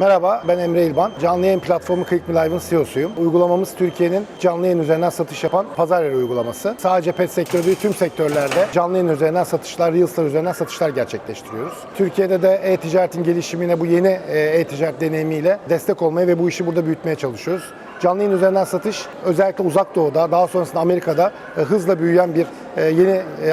Merhaba, ben Emre İlban. Canlı yayın platformu Click Me Live'ın CEO'suyum. Uygulamamız Türkiye'nin canlı yayın üzerinden satış yapan pazar yeri uygulaması. Sadece pet sektörü değil, tüm sektörlerde canlı yayın üzerinden satışlar, Reels'lar üzerinden satışlar gerçekleştiriyoruz. Türkiye'de de e-ticaretin gelişimine bu yeni e, e-ticaret deneyimiyle destek olmaya ve bu işi burada büyütmeye çalışıyoruz. Canlı yayın üzerinden satış özellikle uzak doğuda, daha sonrasında Amerika'da e, hızla büyüyen bir e, yeni e,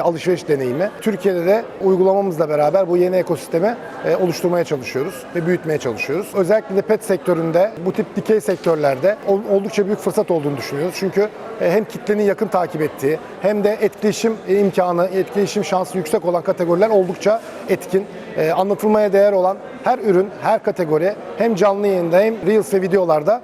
alışveriş deneyimi. Türkiye'de de uygulamamızla beraber bu yeni ekosistemi oluşturmaya çalışıyoruz ve büyütmeye çalışıyoruz. Özellikle de pet sektöründe, bu tip dikey sektörlerde ol- oldukça büyük fırsat olduğunu düşünüyoruz. Çünkü hem kitlenin yakın takip ettiği hem de etkileşim imkanı, etkileşim şansı yüksek olan kategoriler oldukça etkin. E, Anlatılmaya değer olan her ürün, her kategori hem canlı yayında hem Reels ve videolarda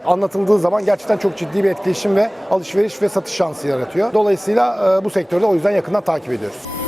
anlatıldığı zaman gerçekten çok ciddi bir etkileşim ve alışveriş ve satış şansı yaratıyor. Dolayısıyla e, bu sektörde o yüzden yakından takip ediyoruz.